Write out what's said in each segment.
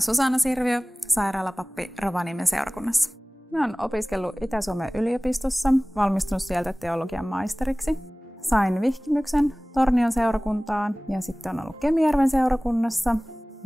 Susanna Sirviö, sairaalapappi Rovaniemen seurakunnassa. Mä oon opiskellut Itä-Suomen yliopistossa, valmistunut sieltä teologian maisteriksi. Sain vihkimyksen Tornion seurakuntaan ja sitten on ollut Kemijärven seurakunnassa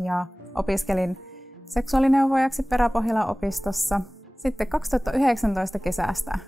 ja opiskelin seksuaalineuvojaksi Peräpohjala opistossa. Sitten 2019 kesästä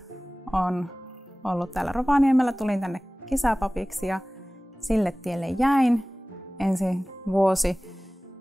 on ollut täällä Rovaniemellä, tulin tänne kesäpapiksi ja sille tielle jäin ensi vuosi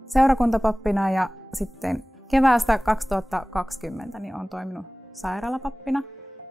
seurakuntapappina ja sitten keväästä 2020 niin olen toiminut sairaalapappina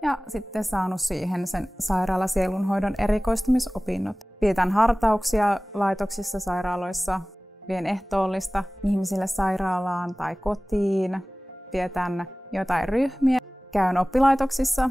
ja sitten saanut siihen sen sairaalasielunhoidon erikoistumisopinnot. Pietän hartauksia laitoksissa, sairaaloissa, vien ehtoollista ihmisille sairaalaan tai kotiin, pietän jotain ryhmiä, käyn oppilaitoksissa,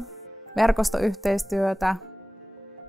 verkostoyhteistyötä,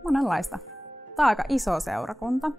monenlaista. Tämä on aika iso seurakunta.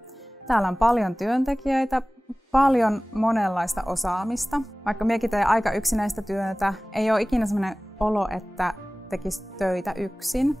Täällä on paljon työntekijöitä, paljon monenlaista osaamista. Vaikka minäkin teen aika yksinäistä työtä, ei ole ikinä sellainen olo, että tekisi töitä yksin.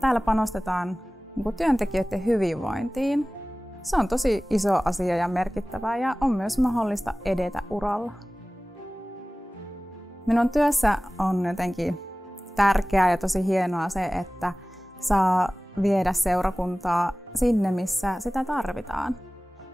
Täällä panostetaan niin työntekijöiden hyvinvointiin. Se on tosi iso asia ja merkittävää ja on myös mahdollista edetä uralla. Minun työssä on jotenkin tärkeää ja tosi hienoa se, että saa viedä seurakuntaa sinne, missä sitä tarvitaan.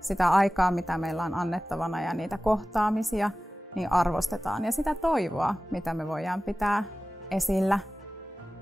Sitä aikaa, mitä meillä on annettavana ja niitä kohtaamisia, niin arvostetaan. Ja sitä toivoa, mitä me voidaan pitää esillä.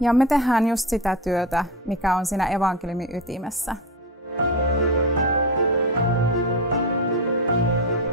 Ja me tehdään just sitä työtä, mikä on siinä evankeliumin ytimessä.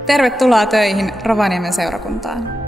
Tervetuloa töihin Rovaniemen seurakuntaan.